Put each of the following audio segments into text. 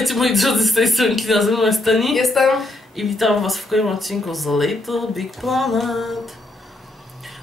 Witajcie moi drodzy z tej strony Kina Steni Jestem. i witam was w kolejnym odcinku z Little Big Planet.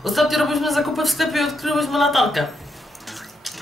Ostatnio robiliśmy zakupy w sklepie i odkryłyśmy latarkę.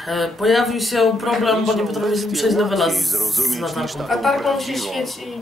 E, pojawił się problem, bo nie potrafiliśmy przejść levela z, z latarką. Latarką się świeci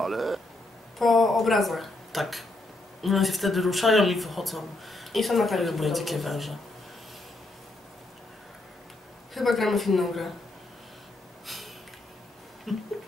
po obrazach. Tak. One się wtedy ruszają i wychodzą. I są na telewizji. moje dzikie węże. Chyba gramy w inną grę.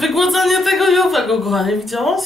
Wygładzanie tego i owego, kochanie, widziałaś?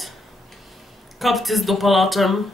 Kapt jest dopalaczem.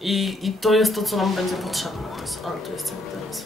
I, I to jest to, co nam będzie potrzebne. To jest, ale to jest teraz.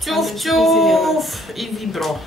Ciuf, ciuf i vibro.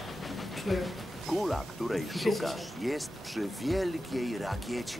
Kula, której szukasz, jest przy wielkiej rakiecie.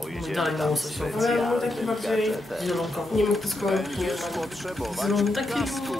Pojedziemy Dalej tam łososiowy. Ale specjalnym był taki bardziej-. Zielonkowy. Nie mógł. Będziesz potrzebować Zielony taki... kasku.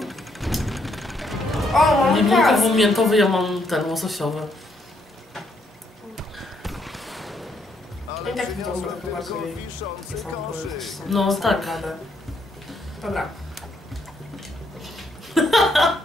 O, Nie mamy kask. był miętowy, ja mam ten łososiowy. Ale I tak są- No tak. Dobra.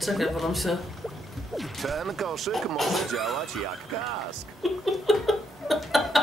Czekaj, bo nam się... Ten koszyk może działać jak kask.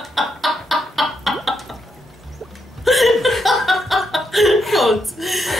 Chodź.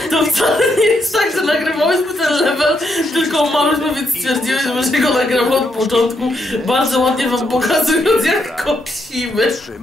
To wcale nie jest tak, że nagrywałyśmy ten level, tylko umarłyśmy, więc stwierdziłyśmy, że go nagramy od początku. Bardzo ładnie wam pokazując, jak L1,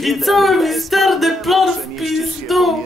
I cały misterny plan w pizdu.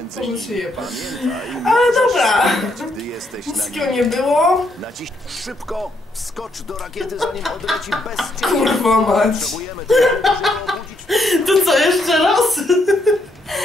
Ale dobra. nim. nie było. Szybko, wskocz do rakiety, zanim odleci bez ciebie. Kurwa mać. To co, jeszcze raz?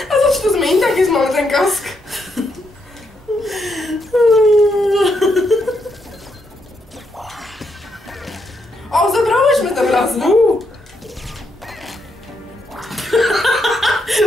A co ci to zmieni? Tak jest, mamy ten kask. O, zabrałyśmy ten razem.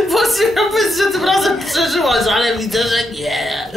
Właściwie być, że tym razem przeżyłaś, ale widzę, że nie.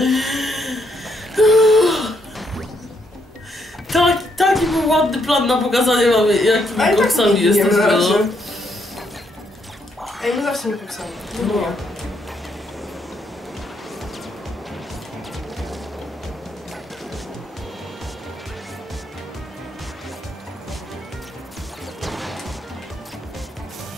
Tak, taki był ładny plan na pokazanie mamy, jakimi tak koksami nie jesteśmy. Na razie. No. Ej, my zawsze nie popisamy. No. Nie.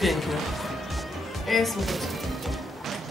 Pięknie. Ja jestem koksem.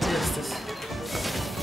Gdzie jesteś?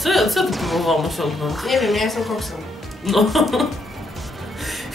Co, ja- co ja tu próbowałam osiągnąć? Nie wiem, ja jestem koksem. No.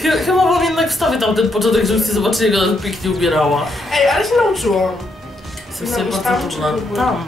Ch- Chyba wam jednak wstawię tam ten początek, żebyście zobaczyli, jak ona pięknie ubierała. Ej, ale się nauczyłam. Już bardzo tam, były? Tam.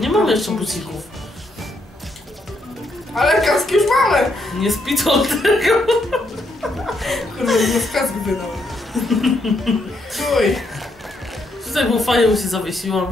Nie mamy jeszcze bucików. Ale kask już mamy! Nie spito od tego. Kurde, mnie w kask wydał. Czuj. Tutaj było fajnie, bo się zawiesiłam.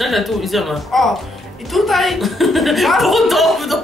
Czekaj, tu idziemy. O! I tutaj Podobno!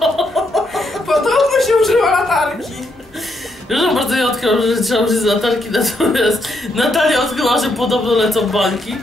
podobno się używa latarki. Już bardzo ja odkryłam, że trzeba użyć latarki, natomiast Natalia odkryła, że podobno lecą bańki.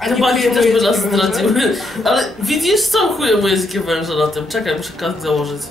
A Te bańki też by nas zdradziły. Ale widzisz, co chuje moje dzikie węże na tym. Czekaj, muszę kask założyć.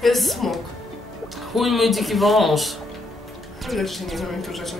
To jest smok. Chuj mój dziki wąż. Tyle, że się nie znam tych rzeczy.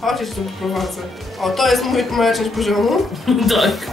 Chodź. Tu prowadzę. O, to jest mój, moja część poziomu. tak.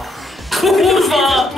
Kurwa!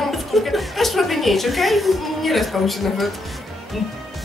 Weź lepiej nie idź, okej? Nie respam się nawet.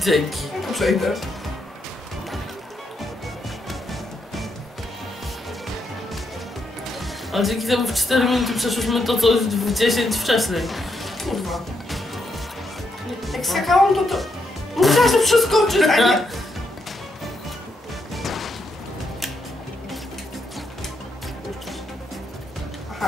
Dzięki. Ja to przejdę. Ale dzięki temu w 4 minuty przeszłyśmy to, co w 10 wcześniej. Kurwa. Jak skakałam, to to... Musiałam się przeskoczyć, a nie...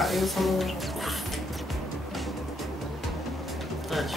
Aha, ja sam ułożę. Też.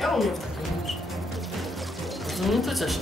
Ja umiem w takim rzeczy. No mnie to cieszy.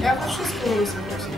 Ja we wszystkim umiem sobie.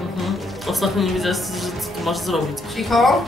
Mhm. Ostatnio nie wiedziałeś, co, że- co tu masz zrobić. Cicho.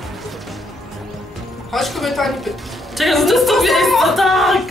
Chodź kobieta, nie py... Czekaj, no to jest to miejsce, tak!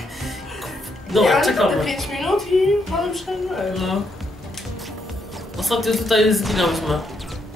Dobra, ja czekamy. 5 minut i mamy przerwę. No. Ostatnio tutaj zginęłyśmy.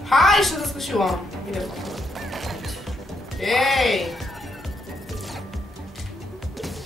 Ha, jeszcze zaskosiłam. Jej!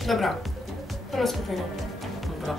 Dobra. To na spokojnie. Dobra.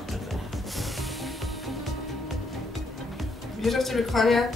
Wierzę w ciebie, kochanie.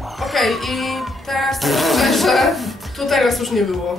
Okej, i teraz szczerze, tutaj nas już nie było.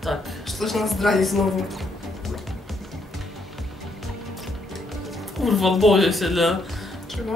Tak. Czy coś nas zdradzi znowu? Kurwa, boję się, nie? Czego?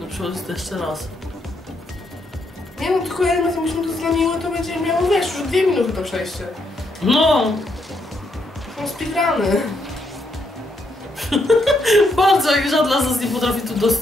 No przychodzi jeszcze raz. Nie no, tylko jak myśmy to znamiły, to będzie miało, wiesz, już dwie minuty to przejście. No! Są speedruny. Bardzo, jak żadna z nas nie potrafi tu dos...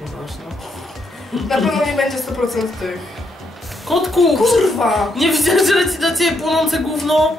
Nieważne. Na pewno nie będzie 100% tych. Kotku! Kurwa! Nie widziałeś, że leci na ciebie płonące gówno?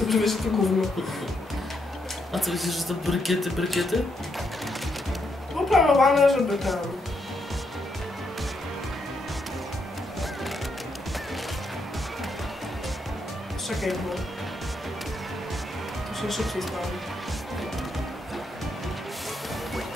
Dobrze wiesz, że to gówno. A co myślisz, że to brykiety, brykiety? Było planowane, żeby tam... Czekaj, bo... To się szybciej spali.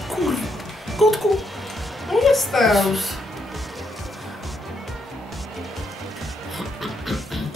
Kur... Kotku! No jestem!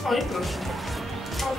O i proszę. O,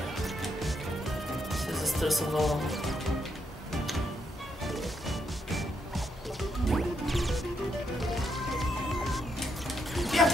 się zestresowałam.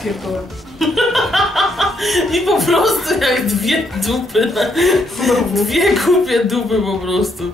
Pierdolę. I po prostu jak dwie dupy na... Znowu. Dwie głupie dupy po prostu.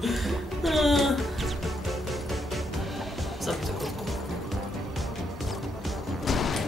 Zabij to kotku.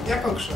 Jak okrze.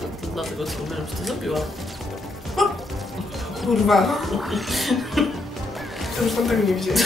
To, to dlatego ci mówię, że to zabiła. Kurwa. To już tam tego nie widziałem.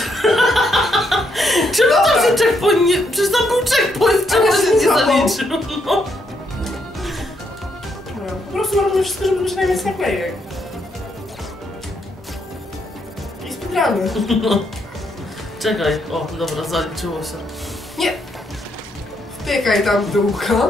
Czemu Dobra. tam się checkpoint nie... Przecież tam był checkpoint, czemu się nie zaliczył? No. Prostu robimy wszystko, żeby być najwięcej naklejek. I speedruny. Czekaj, o dobra, zaliczyło się. Nie! Wtykaj tam dółka.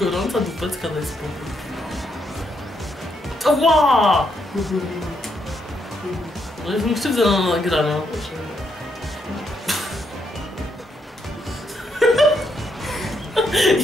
Gorąca dupeczka daj spokój. Ała! No już mi krzywdę na nagraniu.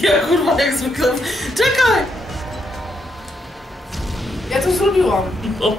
Ja kurwa jak zwykle... Czekaj! Ja to zrobiłam. No,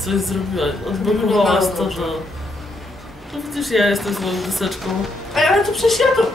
coś zrobiłaś. Odblokowałaś to, że... No widzisz, ja jestem złą deseczką. Ej, ale to przecież ja to...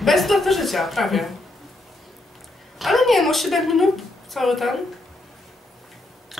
Bez straty życia, prawie. Ale nie, no 7 minut, cały ten.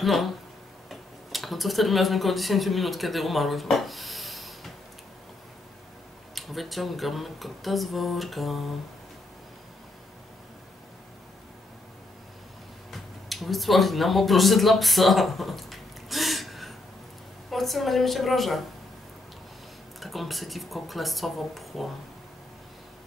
No. No co wtedy miałeś około 10 minut, kiedy umarłyśmy. Wyciągamy kota z worka. Wysłali nam obroże dla psa. Mocno będziemy mieć obroże. Taką przeciwko klesowopchłom.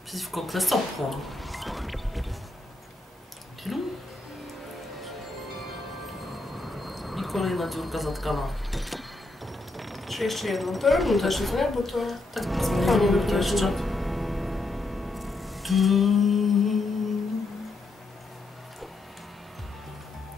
Przeciwko klesopchłom. Kolejna dziurka zatkana. Czy jeszcze jedną? To robimy też, nie? Bo to... Tak, nie zmienimy to jeszcze.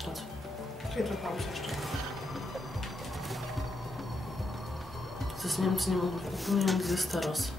Chodź. Przytrafałam się jeszcze. Coś nie wiem, czy nie mogę. Nie wiem, gdzie jest teraz.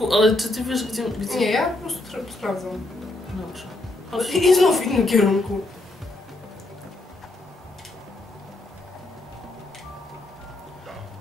Krótku, ale czy ty wiesz, gdzie... gdzie... Nie, ja po prostu tra- sprawdzam. Dobrze. Chodź. I znów w innym kierunku.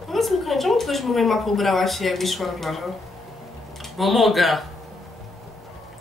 Powiedz mi, kochanie, czemu ktoś mówi mapę ubrała się, jak wyszła na plażę? Bo mogę.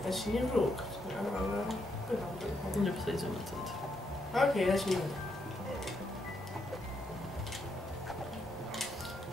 Ja ci nie wróg, nie? ale pytam tylko. Nie przejdziemy tędy. Okej, lecimy. A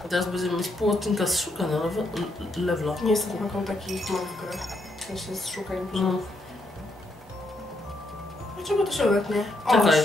teraz będziemy mieć pół odcinka z szukania lewe, lewla. Niestety taką takich mam w grę. W sensie z szukaniem No. no. Dlaczego to się odetnie? Czekaj.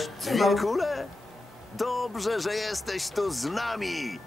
Dobrze, że jesteś tu z nami.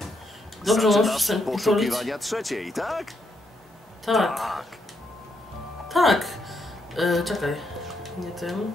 Dobrze, możesz sobie poszukiwania trzeciej, tak? Tak, tak. E, czekaj. Nie tym.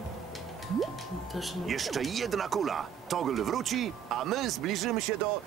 Też nie. Jeszcze jedna kula. Togl wróci, a my zbliżymy się do...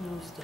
Nie widzę.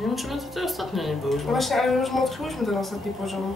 Nie wiem, czy my tutaj ostatnio nie byłyśmy. No właśnie, ale już my odkryłyśmy ten ostatni poziom.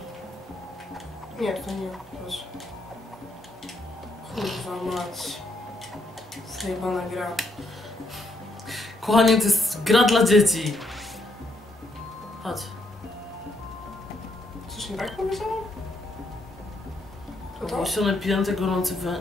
Nie, to nie. Proszę. Kurwa mać. Zajebana gra. Kochanie, to jest gra dla dzieci. Chodź. Coś nie tak powiedziałam? To to? Ogłoszone pięty gorący we...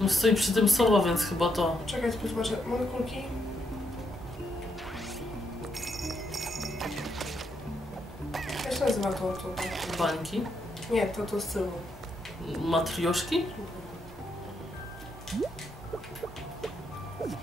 No stoi przy tym sowa, więc chyba to. Czekaj, zobaczę. Mogę kulki? Jak się nazywa to? to, to? Bańki. Nie, to to z tyłu. Matrioszki?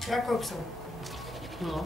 Jak opisał? No.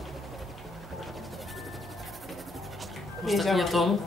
Może tak nie tą?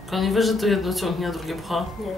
Tylko nie wiesz, że to jedno ciągnie, a drugie pcha. Nie.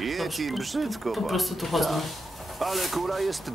Yeti brzydko Po prostu tu chodźmy. Ale kula jest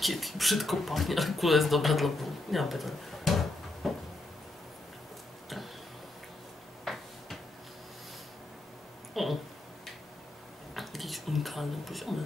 Kiedy brzydko pachnie, ale kula jest dobra dla ból. Nie mam pytań. O. Jakiś unikalny poziomy.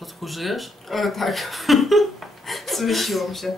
Kotku, żyjesz? E, tak. Zwysiłam się.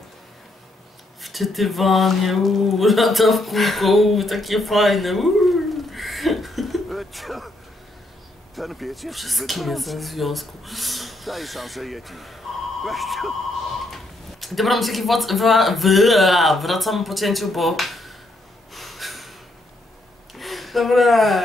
Wczytywanie, uuu, lata w kółko, uuu, takie fajne, uuu. Ten piec jest Przez zbyt kim jest gorący. ten związku? Daj szansę Yeti. Dobra, taki wrac- wra- wra- wracam po cięciu, bo Dobra.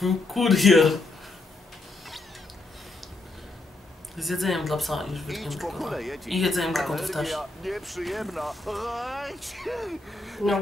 był kurier. Z jedzeniem dla psa Idź po kulę kota. Yeti. I jedzeniem dla kotów też. Alergia nieprzyjemna. Aj, No,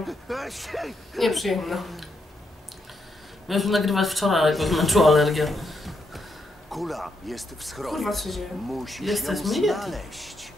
aj, nieprzyjemne. Mieliśmy nagrywać wczoraj, ale go zmęczyła alergia. Kula jest w schronie. Kurwa, co się dzieje? Musisz Jesteśmy ją Yeti. znaleźć.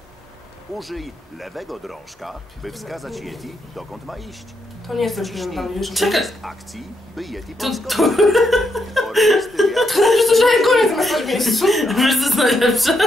Użyj lewego drążka, by wskazać Yeti, dokąd ma iść. To nie jest dla mnie, że... Czekaj. akcji, Yeti To, to, jak Przecież to koniec na swoim miejscu. wiesz co jest najlepsze?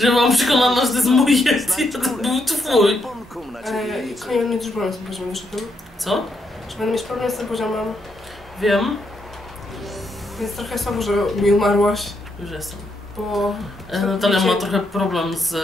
Że mam przekonane, że to jest mój Yeti, to był twój. Eee, konie będę mieć już problem z tym poziomem, wiesz o tym? Co? Że będę mieć problem z tym poziomem, Wiem. więc trochę słabo, że mi umarłaś, Już jestem. bo E, Natalia ma trochę problem z e,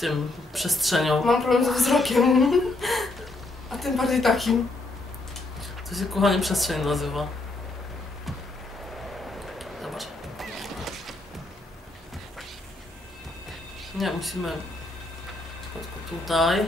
tym przestrzenią. mam problem ze wzrokiem. A tym bardziej takim. To się kochanie przestrzeń nazywa. Zobacz. Nie, musimy tutaj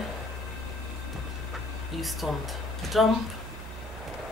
i stąd. Jump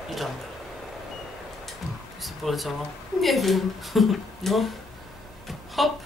i jump. Tu się poleciała. Nie wiem. No. Hop.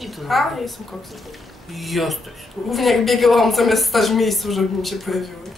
I tu. A, jestem koksem. Jesteś. Głównie jak biegałam zamiast stać w miejscu, żeby mi się pojawiły.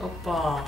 Opa.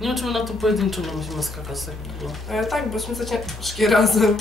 Nie wiem, czy my na to pojedynczo nie musimy skakać tak długo. E, tak, bo jsme ciężkie razem.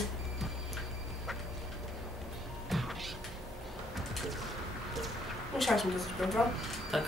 Musiałaś mi to zrobić, prawda? Tak.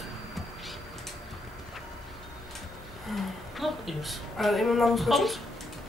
No i już. Ale ja mam na to Hop. skoczyć?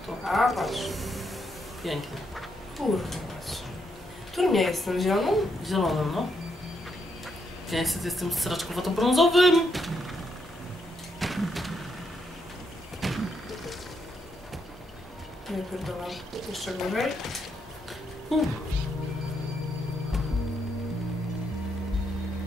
Tu. A, patrz. Pięknie. Kurwa, patrz. Którym ja jestem? Zieloną? Zielonym, no. Ja niestety jestem straczkowato-brązowym. Nie pierdolę. Jeszcze gorzej. Uh.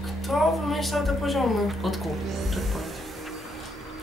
Kto wymyślał te poziomy? Kotku, checkpoint.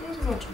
Co to znaczy?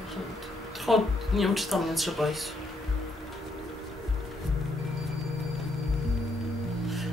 Chodź, nie wiem, czy tam nie trzeba iść.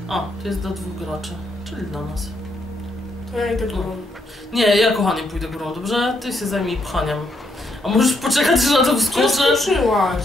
A, to jest do dwóch graczy, czyli dla nas. Ja idę górą. Nie, ja kochanie pójdę górą, dobrze? Ty się zajmij pchaniem. A możesz poczekać, że na to wskoczę? Przeskoczyłaś.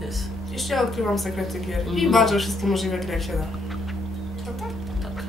Jest, Jeszcze ja odkrywam sekrety gier. I Mhm. baczę wszystkie możliwe gry, jak się da. No tak? tak.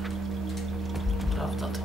Prawda to.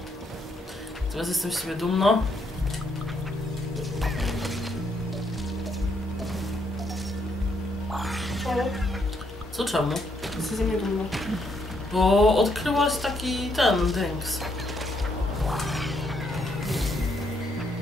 Teraz jestem z siebie dumna. Czemu? Co czemu? Jesteś ze mnie dumna. Bo odkryłaś taki ten.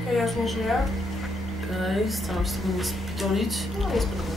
Okej, ja już nie żyję. Okej, staram się tego nie spitolić. No nie spróbuj.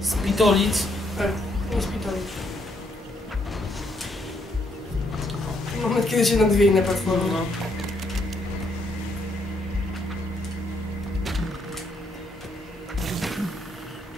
Spitolić. Tak, nie spitolić. Moment, kiedy się na dwie inne platformy. No.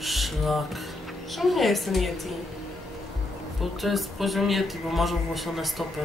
Szlak. Czemu nie jest ten Yeti? Bo to jest poziom Yeti, bo masz owłosione stopy.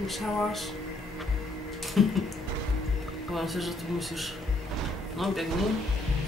Myślałaś? Powiem się, że tu musisz... No, biegnij.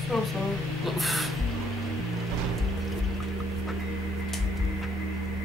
Są, są. No.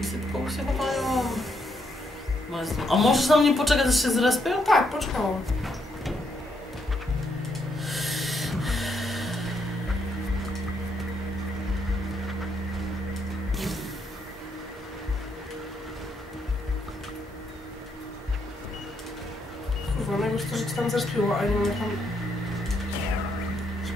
I Szybko się chowają. A możesz na mnie poczekać, aż się zrespię? No tak, poczekałam.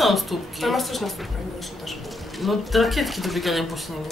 Są stópki. Tam masz też na stópkach, zresztą też. No, te rakietki do biegania po śniegu.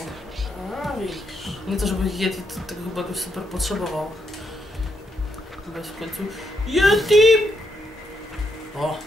A, widzisz. Nie to, żeby Yeti to, tego chyba jakoś super potrzebował. Weź w końcu. Yeti! O,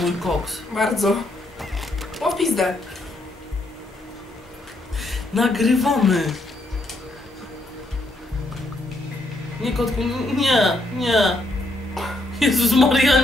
mój koks. Bardzo. O, w pizdę. Nagrywamy! Nie, kotku, nie, nie. Jezus Maria.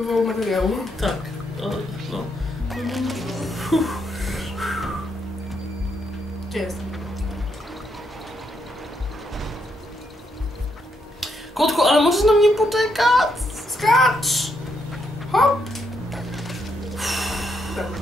Kawał materiału. Tak, o, no. Gdzie jestem? Kotku, ale możesz na mnie poczekać? Skacz! Hop! Dobra.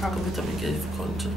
Ta kobieta mnie kiedyś wykończy.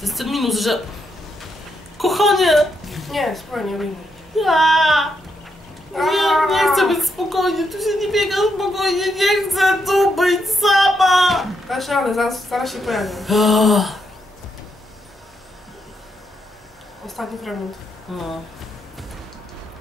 To jest ten minus, że... Kochanie! Nie, spokojnie, wyjmę. Aaa! Nie, nie chcę być spokojnie, tu się nie biega spokojnie, nie chcę tu być sama! Dasz radę, zaraz, zaraz się pojawię. Ah, Ostatni fragment. No.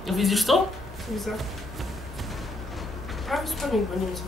Widzisz to? Widzę. Prawie spełnik, bo nie chodzi.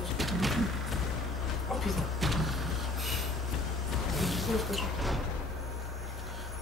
O, pizda.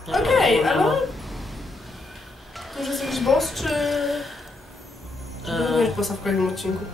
Okej, ale... To już jest jakiś boss, czy... Czy będę E, mieć bossa w kolejnym odcinku?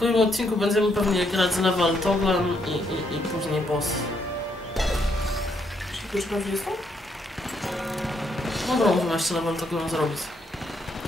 W kolejnym odcinku będziemy pewnie grać z level toglem i, i, i później boss. Czy już prawie jestem? Dobra, możemy jeszcze level toglem zrobić.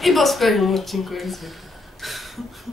I boss w kolejnym odcinku, jak zwykle.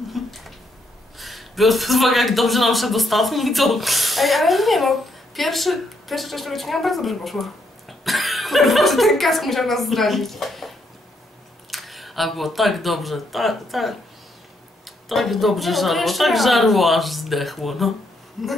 Biorąc pod uwagę, jak dobrze nam szedł ostatni, to... Ej, ale nie no, pierwszy, pierwsza część tego odcinka bardzo dobrze poszła. Kurwa, że ten kask musiał nas zdradzić. A było tak dobrze, tak, tak... Tak dobrze Nie, no żarło, tak raz. żarło, aż zdechło, no.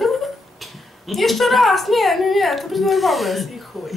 Jeszcze raz, nie, nie, nie, to będzie dobry pomysł. I chuj.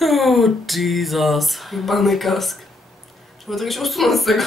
Oh, Jesus. Jebany kask. Trzeba tego się usunąć z tego.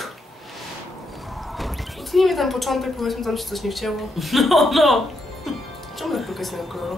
Utnijmy ten początek, powiedzmy tam się coś nie chciało. No, no. Czemu tak innego koloru?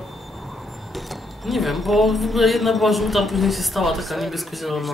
Nie wiem, bo w ogóle jedna była żółta, później się stała taka niebiesko-zielona.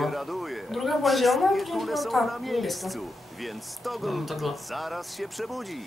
Druga była zielona, później była ta, niebieska. miejscu, więc No, Togol to go. zaraz się przebudzi.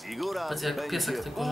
Zigura Patrz, jak piesek tylko, że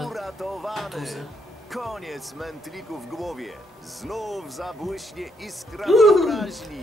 tuzy. Koniec mętliku w głowie. Znów zabłyśnie iskra wyobraźni.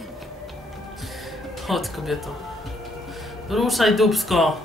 Chodź, kobieto. Ruszaj, dubsko.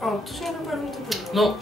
O, tu się nie wypełnił to było. No,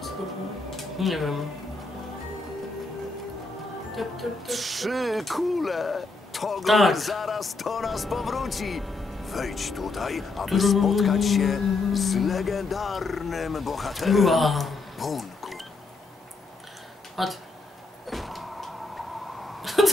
Co to było? nie wiem. Trzy kule. Togol Tak. zaraz do nas powróci. Wejdź tutaj, aby spotkać się z legendarnym bohaterem. Bunku. Chodź.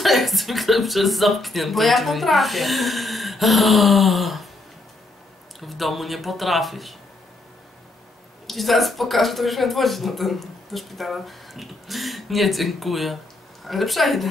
To jak zwykle przez zamknięte Bo ja drzwi. potrafię. W domu nie potrafisz. Jeśli zaraz pokażę, to już mnie odwozić na ten, do szpitala. Nie, dziękuję. Ale przejdę.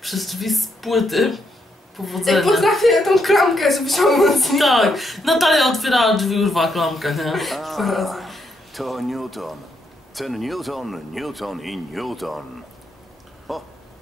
Przez drzwi z płyty. Powodzenia. Jak potrafię tą klamkę sobie wyciągnąć z nich. Tak, Natalia otwierała drzwi, urwała klamkę, nie? A, to Newton. Ten Newton, Newton i Newton. O,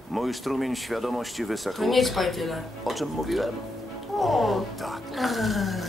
mój strumień świadomości wysechł. To nie ćpaj tyle. O czym mówiłem? O, Tak.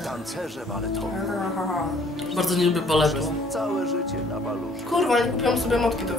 Tancerze baletowe. aha. Bardzo nie lubię Przez baletu. całe życie na baluszku. Kurwa, nie kupiłam sobie motki do.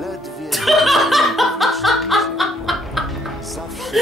Ledwie Zawsze.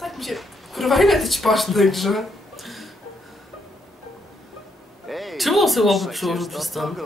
Tak mi się... Kurwa, ile ty ćpasz w tej grze? Czemu on sobie łapy przyłożył to przez? Togu.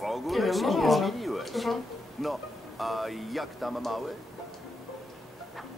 W ogóle się może nie zmieniłeś. No, a jak tam mały?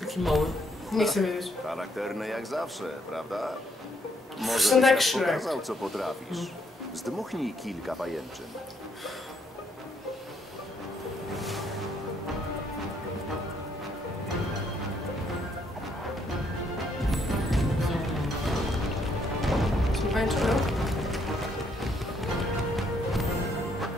Taki mały. Nie chcę wiedzieć. Charakterny jak zawsze, prawda? Może byś Shrek. pokazał, co potrafisz. Zdmuchnij kilka pajęczyn.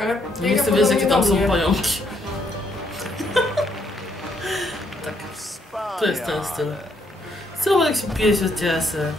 Ale Nie biega chcę wiedzieć, jakie tam do są mnie. pająki. Jest ten styl. Zobacz jak się pije się cieszy.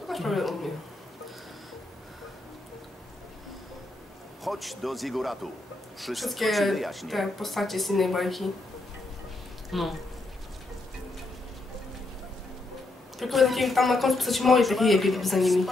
To też prawie u mnie. Chodź do Ziguratu. Wszystko Wszystkie te postacie z innej bajki. No. Tylko takie tam na końcu postaci moje takie jebie za nimi.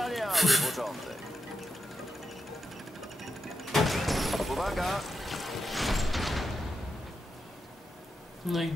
Uwaga! No i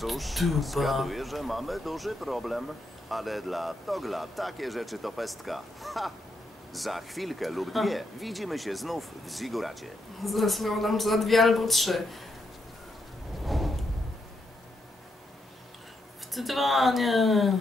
Cóż, dupa. zgaduję, że mamy duży problem. Ale dla Togla takie rzeczy to pestka. Ha! Za chwilkę lub dwie widzimy się znów w Ziguracie. Zasłałem za dwie albo trzy. Wstydywanie.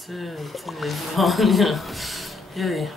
Wstydywanie. Wstydywanie. Wstydywanie. Jej.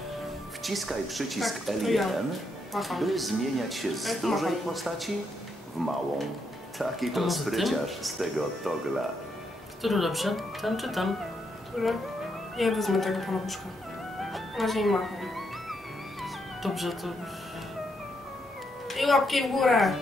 Wciskaj przycisk Tak, to L1, ja. Macham. by zmieniać się z Jak dużej postaci w małą. Taki A to może tym? spryciarz z tego Togla. Który lepszy? Ten czy ten? Które? Ja wezmę tego paluszka. Na razie i macham. Dobrze, to... I łapki w górę!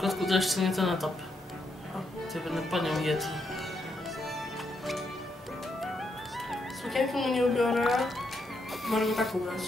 Kotku, to jeszcze nie ten etap. To ja będę panią Yeti. Sukienki mu nie ubiorę. Może go tak ubrać.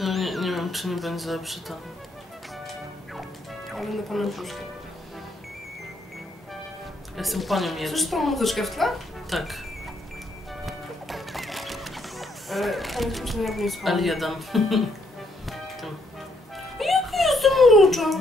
No nie, nie wiem, czy nie będzie lepszy ten. Ja będę panem. Ja Jestem panią Yeti. Słyszysz tą muzyczkę w tle? Tak, Ale pamiętam, że nie blisko. L1. tym. Jaki jestem urocza!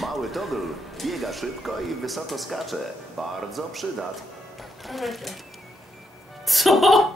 Mały Togl biega szybko i wysoko skacze. Bardzo przydatny. Co?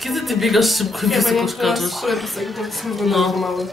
Kiedy ty biegasz szybko i Ja wysoko skaczesz? to są No. no. mały.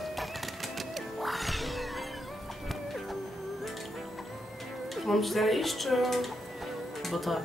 Mam ci dalej iść, czy... Bo tak.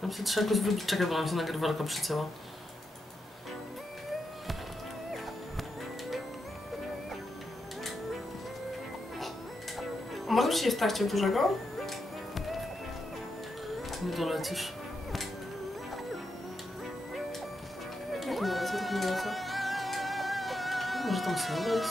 Tam się trzeba jakoś wybić. Czekaj, bo nam się nagrywarka przycięła. Się w trakcie dużego? Nie dolecisz. Jak nie lecę, tak nie lecę. Może tam się odejść?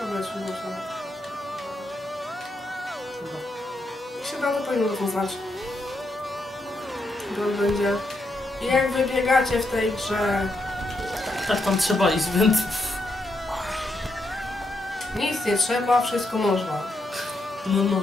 Dobra, już można. Chyba. Jak się da, to powinno rozpoznać. To będzie... Jak wybiegacie w tej grze? Tak, tam trzeba iść, więc... Nic nie trzeba, wszystko można. No, no.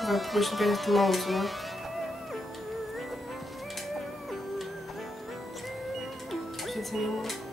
Chyba próbuję się biegać tym małym, co nie? Ma.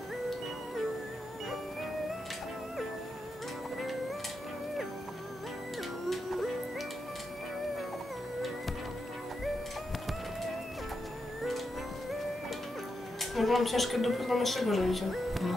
Mam ciężkie dupy, mam jeszcze gorzej idzie. no.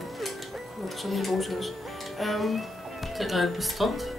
No trzeba nie było usiąść. Um, a jakby stąd?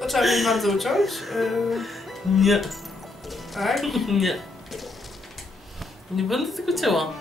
To trzeba mnie bardzo uciąć. Yy, Nie, tak. nie. Nie będę tego ciała.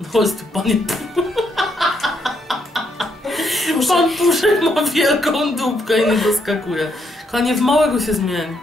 No chodź tu, panie. Pan Puszek ma wielką dupkę i nie doskakuje. Kochanie, w małego się zmień.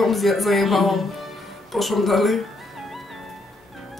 Zja- zajebałam. Poszłam dalej.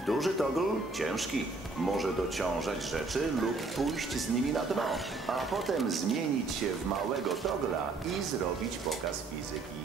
Duży togl ciężki. Może dociążać rzeczy lub pójść z nimi na dno, a potem zmienić się w małego togla i zrobić pokaz fizyki.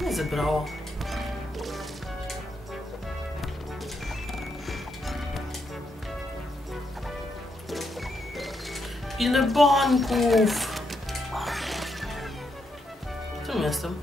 Nie zebrało. Ile bańków! Czym jestem?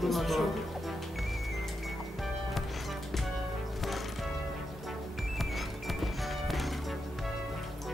Było na dole.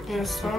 Jestem.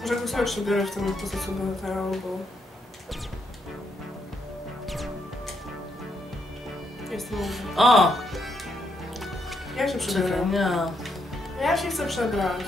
Może go sobie przebiorę w tę pozycję bohatera, bo... Jestem może. A! Ja się Czekaj, przebiorę. nie. Ja się chcę przebrać.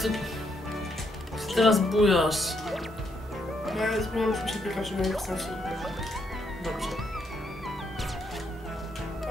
Ty... Ty teraz bujasz. Ja zmieniam już Pikachu w mojej postaci. Dobrze.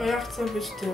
A ja chcę być tym.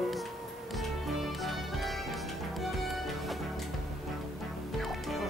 O,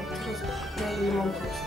teraz ja nie mam koksa.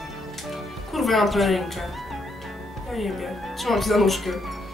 Kurwa, ja mam pelerynkę. Ja jebie. Trzymam ci za nóżkę.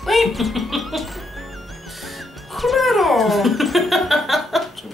No i... Cholero!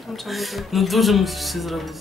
Tam trzeba było No duży musisz się zrobić.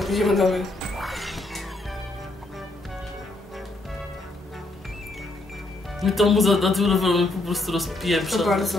tak... Idziemy dalej. My to muza naturową po prostu rozpieprza. To bardzo.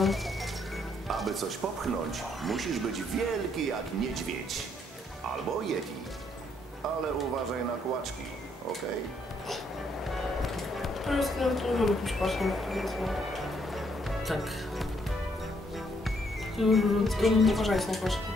Aby coś popchnąć, musisz być wielki jak niedźwiedź. Albo yeti. Ale uważaj na kłaczki, okej? To jest no, to lubię jakimś paczkiem, powiedzmy. Tak. Uważajcie na paczki.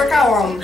Skakałam!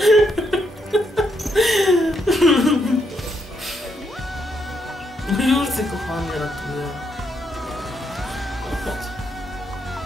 Już cię kochanie ratuję. Chodź.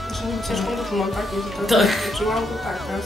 Znaczy niby ciężką duszę mam, tak? I to Tak. Czułam to tak, teraz.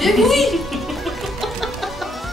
Biegnij!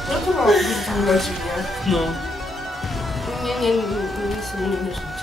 Żartowałam, że to było dziwnie. No. Nie, nie, nie, nie, nie sobie nie myślicie.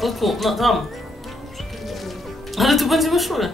Kotku, no tam. Ale tu będziemy szły.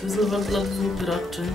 To jest level dla dwóch graczy.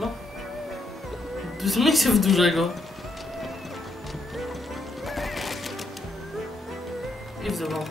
No. Zmień się w dużego. I w drugą.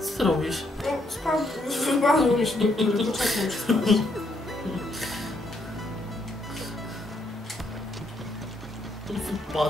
Co ty robisz? Spadł, wypadło mi się do góry,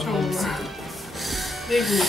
mi się. Biegnij,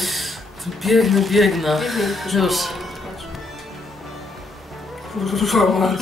Biegnę, biegnę. biegnij. Już. Kurwa mać.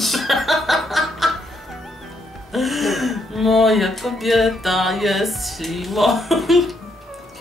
Moja kobieta jest.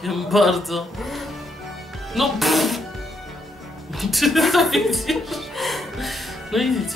Wiem bardzo. No pff. Czy ty to widzisz? No i idź.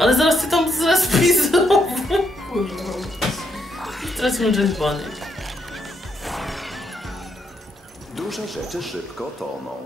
Ale zaraz cię tam zrespi znowu. Kurwa. Tracimy James Bunny. Duże rzeczy szybko toną.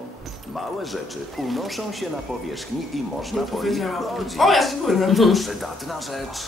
Małe rzeczy unoszą się na powierzchni i można po nich chodzić. O, ja spłynę. Przydatna rzecz.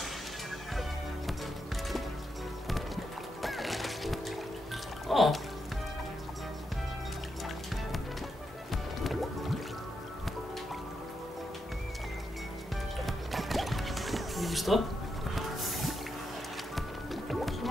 To?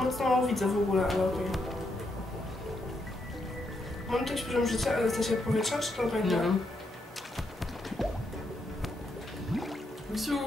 mocno mało widzę w ogóle, ale okej. Mam jakiś poziom życia, ale w sensie powietrza, czy to Nie będzie? wiem. Ziu.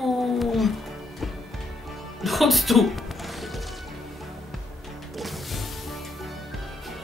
Chodź tu.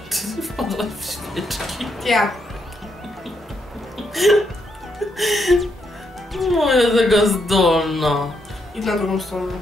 Ty wpadłaś w świeczki. Ja. Moja taka zdolna. Idź na drugą stronę.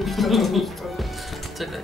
Idź na drugą stronę. Czekaj.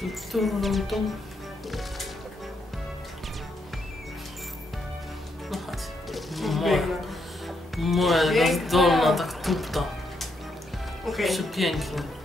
Tu, tu, tu, tu. No chodź. Zdolna, tak tupta. Okej. Przepięknie.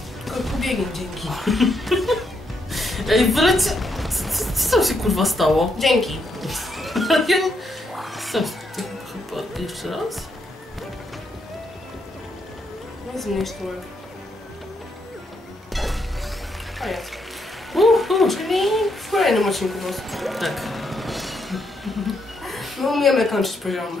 Poziomy.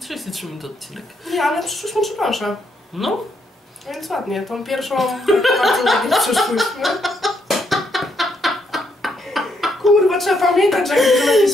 33 minut odcinek. Nie, ale przyszłyśmy trzy plansze. No, Więc ładnie. Tą pierwszą tak bardzo ładnie przeszłyśmy. Kurwa, trzeba pamiętać, że jak jakieś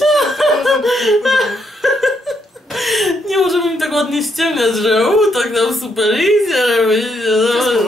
nie możemy mi tak ładnie ściemniać, że u, tak nam super idzie,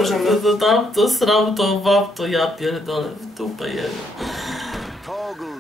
że to, to tam, to sram, to wap, to ja pierdolę, w dupę jedę.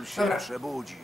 Się Dobra. przebudził.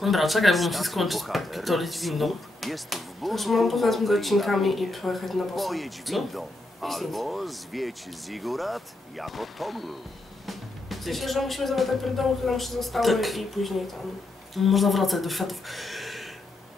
Dobra, czekaj, bo musi Statki skończyć pitolić windą. Jest burzu. mam powiedzmy z odcinkami i pojechać na bossa. Pojedź Co? windą. Albo zwiedź Zigurat jako Togl. Myślę, że musimy zrobić te pierdoły, które nam jeszcze zostały Tak. i później tam... Można wracać do światów.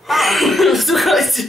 Słuchajcie.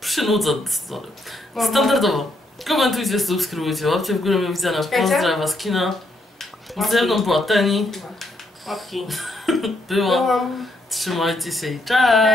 Przynudzę sorry. Dobra. Standardowo. Komentujcie, subskrybujcie, łapcie w górę, miłe widzenia. Czekajcie. Pozdrawiam was kina. Łapki. Ze mną była Teni. Łapki. Byłam. Trzymajcie się i cześć!